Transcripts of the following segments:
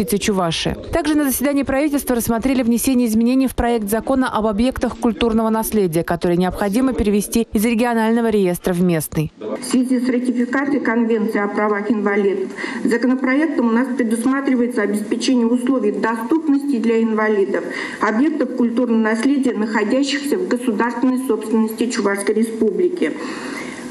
юстиции Чуваши. Также на заседании правительства рассмотрели внесение изменений в проект закона об объектах культурного наследия, которые необходимо перевести из регионального реестра в местный. В связи с ратификацией Конвенции о правах инвалидов законопроектом у нас предусматривается обеспечение условий доступности для инвалидов объектов культурного наследия, находящихся в государственной собственности Чувашской Республики.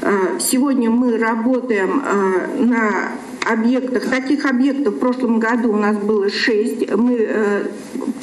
Э, сегодня мы работаем э, на объектах. Таких объектов в прошлом году у нас было шесть. Мы э,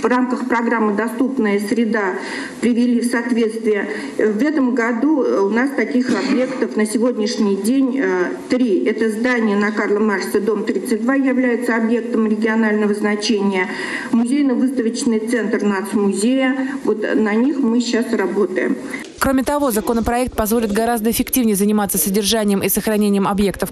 в рамках программы «Доступная среда» привели в соответствие. В этом году у нас таких объектов на сегодняшний день три. Это здание на Карла Маркса, дом 32, является объектом регионального значения. Музейно-выставочный центр нацмузея. Вот на них мы сейчас работаем. Кроме того, законопроект позволит гораздо эффективнее заниматься содержанием и сохранением объектов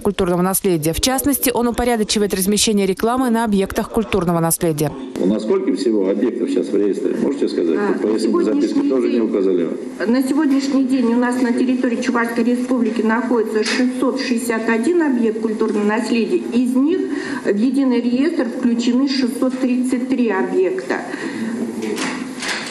культурного наследия. В частности, он упорядочивает размещение рекламы на объектах культурного наследия. У нас сколько всего объектов сейчас в реестре? Можете сказать? А, По записке тоже не указали. На сегодняшний день у нас на территории Чувашской республики находится 661 объект культурного наследия. Из них в единый реестр включены 633 объекта.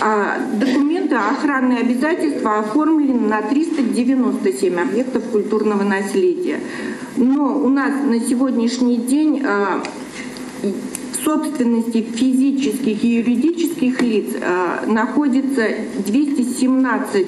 А документы охранные обязательства оформлены на 397 объектов культурного наследия. Но у нас на сегодняшний день в собственности физических и юридических лиц а, находится 217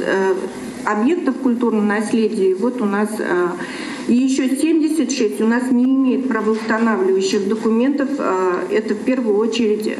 а, объектов культурного наследия. Вот у нас и еще 76 у нас не имеет правоустанавливающих документов. Это в первую очередь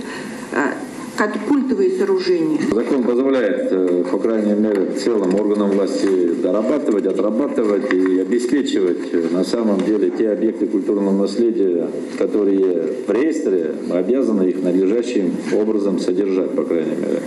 культовые сооружения. Закон позволяет, э, по крайней мере, целым органам власти дорабатывать, отрабатывать и обеспечивать э, на самом деле те объекты культурного наследия, которые в реестре, обязаны их надлежащим образом содержать, по крайней мере,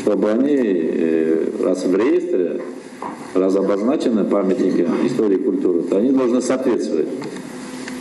чтобы они, э, раз в реестре, раз обозначены памятники истории и культуры, то они должны соответствовать.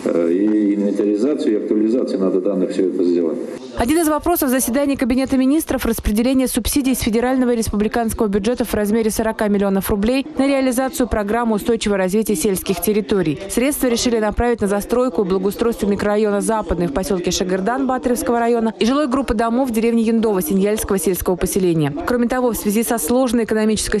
И инвентаризацию, и актуализацию надо данных все это сделать. Один из вопросов заседания Кабинета министров – распределение субсидий из федерального и республиканского бюджетов в размере 40 миллионов рублей на реализацию программы устойчивого развития сельских территорий. Средства решили направить на застройку и благоустройство микрорайона Западный в поселке Шагардан Батаревского района и жилой группы домов в деревне Яндова Синьяльского сельского поселения. Кроме того, в связи со сложной экономической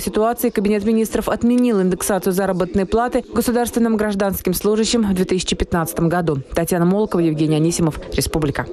ситуацией Кабинет министров отменил индексацию заработной платы государственным гражданским служащим в 2015 году. Татьяна Молокова, Евгений Анисимов, Республика.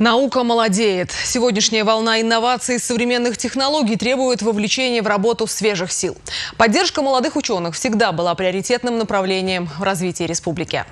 Наука молодеет. Сегодняшняя волна инноваций и современных технологий требует вовлечения в работу свежих сил. Поддержка молодых ученых всегда была приоритетным направлением в развитии республики.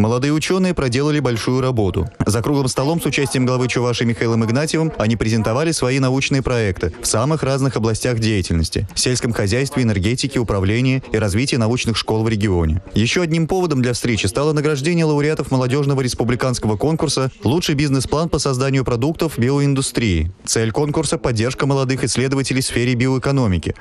Молодые ученые проделали большую работу. За круглым столом с участием главы Чуваши Михаилом Игнатьевым они презентовали свои научные проекты в самых разных областях деятельности – сельском хозяйстве, энергетике, управлении и развитии научных школ в регионе. Еще одним поводом для встречи стало награждение лауреатов молодежного республиканского конкурса «Лучший бизнес-план по созданию продуктов биоиндустрии». Цель конкурса – поддержка молодых исследователей в сфере биоэкономики,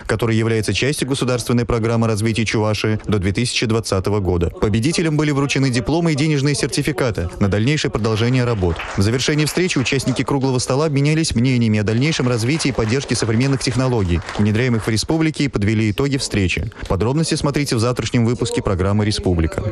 которая является частью государственной программы развития Чуваши до 2020 года. Победителям были вручены дипломы и денежные сертификаты на дальнейшее продолжение работ. В завершении встречи участники круглого стола обменялись мнениями о дальнейшем развитии и поддержке современных технологий, внедряемых в республике, и подвели итоги встречи. Подробности смотрите в завтрашнем выпуске программы «Республика».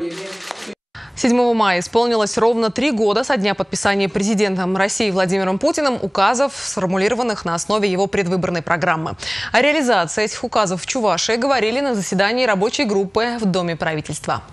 7 мая исполнилось ровно три года со дня подписания президентом России Владимиром Путиным указов, сформулированных на основе его предвыборной программы. О реализации этих указов в Чувашии говорили на заседании рабочей группы в Доме правительства.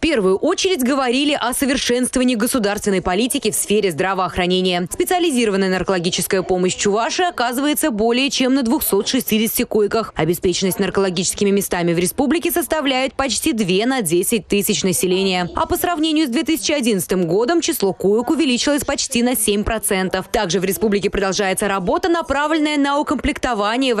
Первую очередь говорили о совершенствовании государственной политики в сфере здравоохранения. Специализированная наркологическая помощь Чуваши оказывается более чем на 260 койках. Обеспеченность наркологическими местами в республике составляет почти 2 на 10 тысяч населения. А по сравнению с 2011 годом число коек увеличилось почти на 7%. Также в республике продолжается работа, направленная на укомплектование в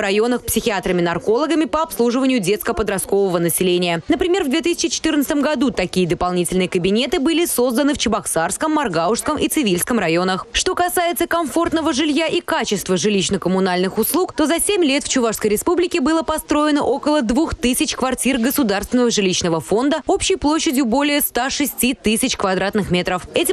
районах психиатрами-наркологами по обслуживанию детско-подросткового населения. Например, в 2014 году такие дополнительные кабинеты были созданы в Чебоксарском, Маргаушском и Цивильском районах. Что касается комфортного жилья и качества жилищно-коммунальных услуг, то за 7 лет в Чувашской республике было построено около 2000 квартир государственного жилищного фонда общей площадью более 106 тысяч квадратных метров. Эти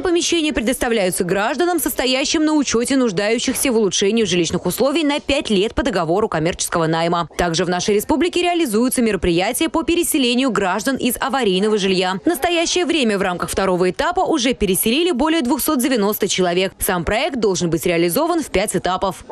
помещения предоставляются гражданам, состоящим на учете нуждающихся в улучшении жилищных условий на 5 лет по договору коммерческого найма. Также в нашей республике реализуются мероприятия по переселению граждан из аварийного жилья. На настоящее время в рамках второго этапа уже переселили более 290 человек. Сам проект должен быть реализован в пять этапов.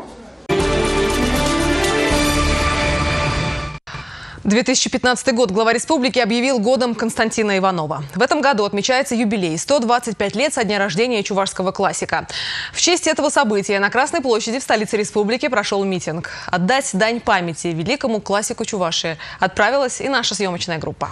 2015 год глава республики объявил годом Константина Иванова. В этом году отмечается юбилей – 125 лет со дня рождения чувашского классика. В честь этого события на Красной площади в столице республики прошел митинг. Отдать дань памяти великому классику Чувашии отправилась и наша съемочная группа.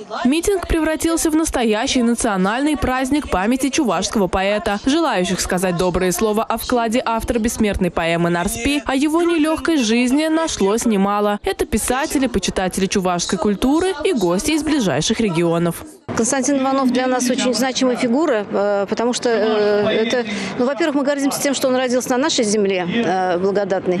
Митинг превратился в настоящий национальный праздник памяти чувашского поэта. Желающих сказать доброе слово о вкладе автора бессмертной поэмы «Нарспи», о его нелегкой жизни нашлось немало. Это писатели, почитатели чувашской культуры и гости из ближайших регионов. Константин Иванов для нас очень значимая фигура, э, потому что э, это, ну, во-первых, мы гордимся тем, что он родился на нашей земле э, благодатной.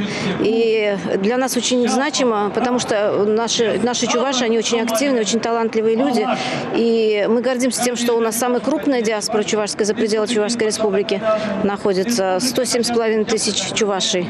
И для нас очень значимо, потому что наши, наши чуваши, они очень активные, очень талантливые люди. И мы гордимся тем, что у нас самая крупная диаспора чувашская за пределы Чувашской республики находится. 107,5 тысяч чувашей.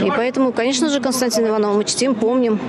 И поэтому, конечно же, Константин Иванов мы чтим, помним,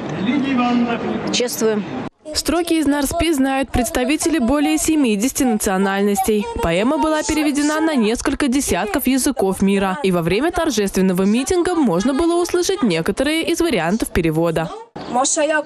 чествуем. Строки из Нарспи знают представители более 70 национальностей. Поэма была переведена на несколько десятков языков мира. И во время торжественного митинга можно было услышать некоторые из вариантов перевода. Мошаяк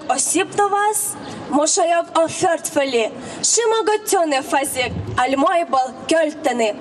фазик, альмой.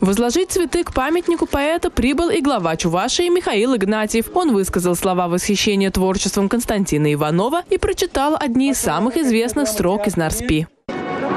Возложить цветы к памятнику поэта прибыл и глава Чувашии Михаил Игнатьев. Он высказал слова восхищения творчеством Константина Иванова и прочитал одни из самых известных строк из Нарспи.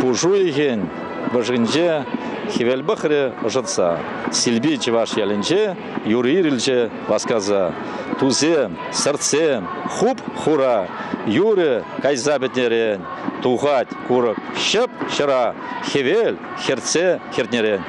Пужуйген, бажинже, хивельбахре жатса, сильби чеваш ялинче, юририльче васказа, тузе, сердце, хуп хура, юре кайзабетнерен, тухать курок, щеп щера, хевель, херце хернерен.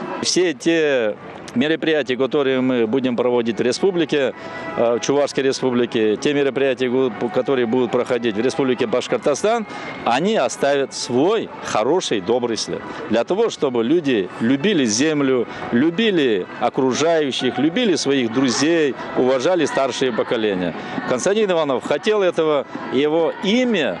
Все те мероприятия, которые мы будем проводить в республике, в Чувашской республике, те мероприятия, которые будут проходить в республике Башкортостан, они оставят свой хороший, добрый след. Для того, чтобы люди любили землю, любили окружающих, любили своих друзей, уважали старшие поколения. Константин Иванов хотел этого, его имя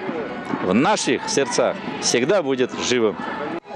в наших сердцах всегда будет живым.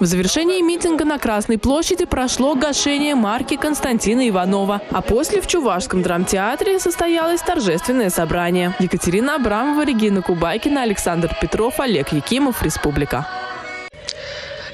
В завершении митинга на Красной площади прошло гашение марки Константина Иванова. А после в Чувашском драмтеатре состоялось торжественное собрание. Екатерина Абрамова, Регина Кубайкина, Александр Петров, Олег Якимов, Республика.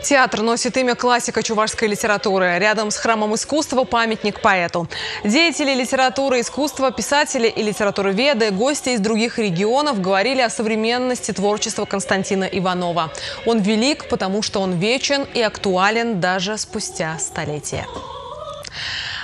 Театр носит имя классика чувашской литературы. Рядом с храмом искусства памятник поэту. Деятели литературы, искусства, писатели и литературоведы, гости из других регионов говорили о современности творчества Константина Иванова. Он велик, потому что он вечен и актуален даже спустя столетия.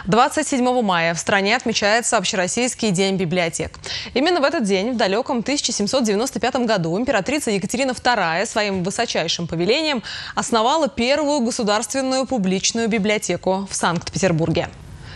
27 мая в стране отмечается Общероссийский день библиотек. Именно в этот день, в далеком 1795 году, императрица Екатерина II своим высочайшим повелением основала первую государственную публичную библиотеку в Санкт-Петербурге.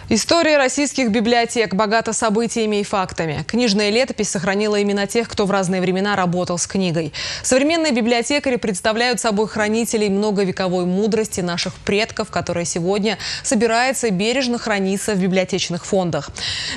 История российских библиотек богата событиями и фактами. Книжная летопись сохранила имена тех, кто в разные времена работал с книгой. Современные библиотекари представляют собой хранителей многовековой мудрости наших предков, которая сегодня собирается бережно хранится в библиотечных фондах.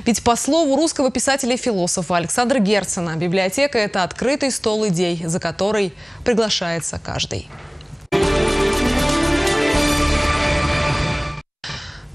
Ведь по слову русского писателя и философа Александра Герцена, библиотека – это открытый стол идей, за который приглашается каждый.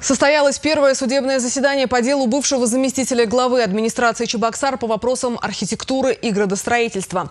Состоялось первое судебное заседание по делу бывшего заместителя главы администрации Чебоксар по вопросам архитектуры и градостроительства.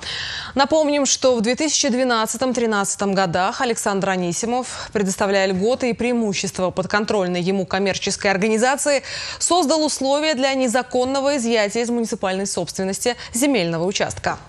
Напомним, что в 2012-2013 годах Александр Анисимов, предоставляя льготы и преимущества подконтрольной ему коммерческой организации, создал условия для незаконного изъятия из муниципальной собственности земельного участка.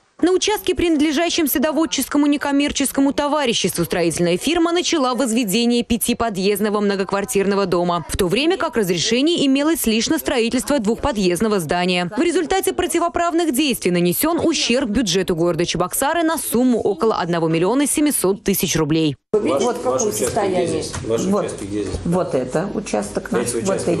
На участке, принадлежащем садоводческому некоммерческому товариществу, строительная фирма начала возведение пятиподъездного многоквартирного дома, в то время как разрешение имелось лишь на строительство двухподъездного здания. В результате противоправных действий нанесен ущерб бюджету города Чебоксары на сумму около 1 миллиона 700 тысяч рублей. Ваш, вот в каком состоянии? Здесь? Ваш вот, участок где здесь? Вот это участок наш. Эти участки вот эти.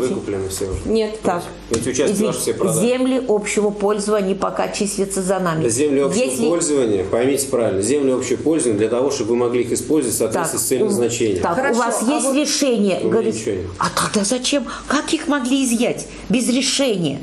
выкуплены все уже? Нет. Так. Эти участки Извините, ваши все проданы? Земли общего пользования пока числятся за нами. Земли Если... пользования, поймите правильно, земли общего пользования для того, чтобы вы могли их использовать в соответствии так, с целью назначения. Так, Хорошо, у вас а есть вот... решение? У говорит, ничего нет. А тогда зачем? Как их могли изъять без решения?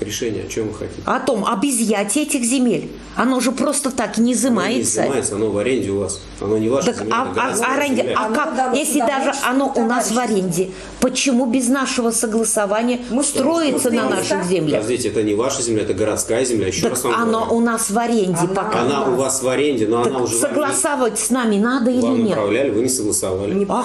Решение, о чем вы хотите? О том, об изъятии этих земель. Оно же просто так не изымается. Оно не изымается, оно в аренде у вас. Оно не ваше Так, земля, а, а- городская аренде- земля. а как, если даже оно у нас в аренде, почему без нашего согласования строится на наших землях? Подождите, это не ваша земля, это городская земля. Еще Так раз вам оно говорю. у нас в аренде пока. Она у вас в аренде, но она Так уже в аренде. согласовать с нами надо или Вам нет? направляли, вы не согласовали. А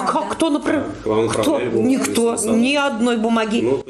как? Кто направлял? Вам Кто? направляли не Никто. Ни одной бумаги. Ну.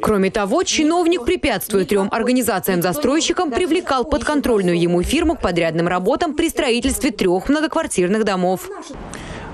Кроме того, чиновник, препятствуя трем организациям-застройщикам, привлекал подконтрольную ему фирму к подрядным работам при строительстве трех многоквартирных домов.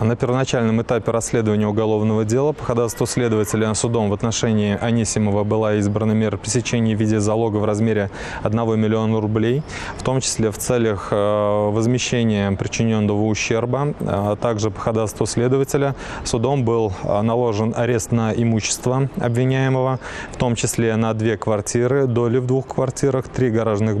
На первоначальном этапе расследования уголовного дела по ходатайству следователя судом в отношении Анисимова была избрана мера пресечения в виде залога в размере 1 миллиона рублей, в том числе в целях э, возмещения причиненного ущерба. А Также по ходатайству следователя судом был э, наложен арест на имущество обвиняемого, в том числе на две квартиры, доли в двух квартирах, три гаражных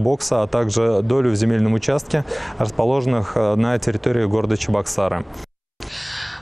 бокса, а также долю в земельном участке, расположенных э, на территории города Чебоксары.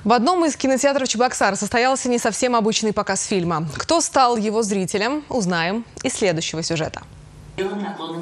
В одном из кинотеатров Чебоксар состоялся не совсем обычный показ фильма. Кто стал его зрителем, узнаем из следующего сюжета.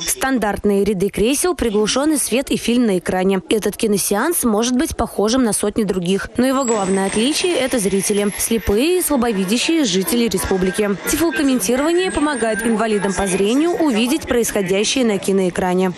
Стандартные ряды кресел, приглушенный свет и фильм на экране. Этот киносеанс может быть похожим на сотни других. Но его главное отличие – это зрители. Слепые и слабовидящие жители республики. Тифлокомментирование помогает инвалидам по зрению увидеть происходящее на киноэкране.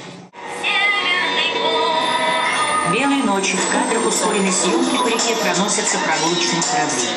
Белой ночью в кадрах ускоренной съемки по реке проносятся прогулочные корабли.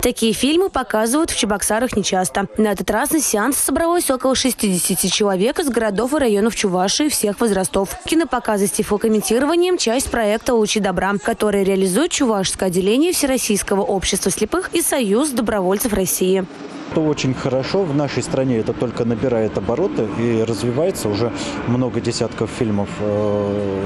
Такие фильмы показывают в Чебоксарах нечасто. На этот раз на сеанс собралось около 60 человек из городов и районов Чувашии всех возрастов. Кинопоказы с тифлокомментированием – часть проекта «Лучи добра», который реализует Чувашское отделение Всероссийского общества слепых и Союз добровольцев России. Это очень хорошо. В нашей стране это только набирает обороты и развивается. Уже много десятков фильмов э,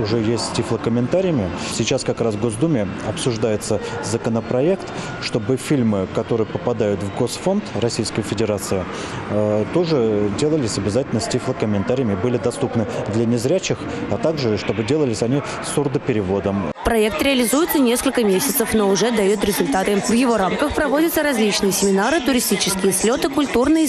уже есть с тифлокомментариями. Сейчас как раз в Госдуме обсуждается законопроект, чтобы фильмы, которые попадают в Госфонд Российской Федерации, э, тоже делались обязательно с тифлокомментариями, были доступны для незрячих, а также чтобы делались они с сурдопереводом. Проект реализуется несколько месяцев, но уже дает результаты. В его рамках проводятся различные семинары, туристические слеты, культурные и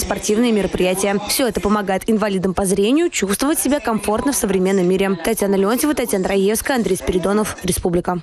спортивные мероприятия. Все это помогает инвалидам по зрению чувствовать себя комфортно в современном мире. Татьяна Леонтьева, Татьяна Раевская, Андрей Спиридонов, Республика.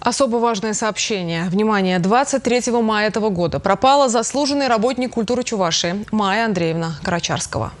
Особо важное сообщение. Внимание, 23 мая этого года пропала заслуженный работник культуры Чувашии Майя Андреевна Карачарского.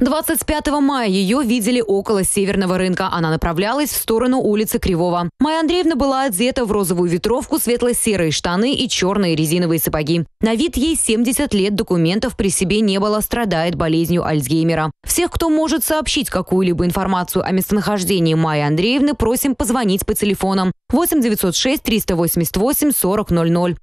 25 мая ее видели около Северного рынка. Она направлялась в сторону улицы Кривого. Майя Андреевна была одета в розовую ветровку, светло-серые штаны и черные резиновые сапоги. На вид ей 70 лет, документов при себе не было, страдает болезнью Альцгеймера. Всех, кто может сообщить какую-либо информацию о местонахождении Майи Андреевны, просим позвонить по телефонам 8 906 388 40 00,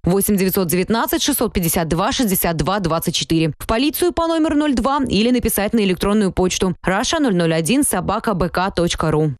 8 919 652 62 24, в полицию по номеру 02 или написать на электронную почту rasha001 собака bk.ru.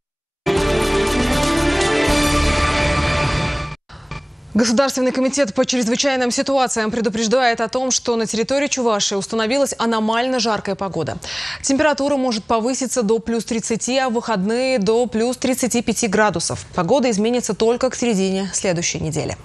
Государственный комитет по чрезвычайным ситуациям предупреждает о том, что на территории Чувашии установилась аномально жаркая погода. Температура может повыситься до плюс 30, а в выходные до плюс 35 градусов. Погода изменится только к середине следующей недели.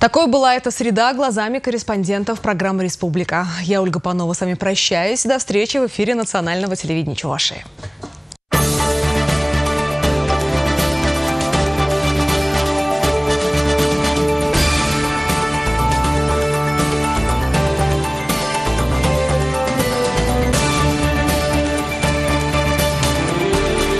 Такой была эта среда глазами корреспондентов программы «Республика». Я Ольга Панова с вами прощаюсь. До встречи в эфире национального телевидения Чувашии.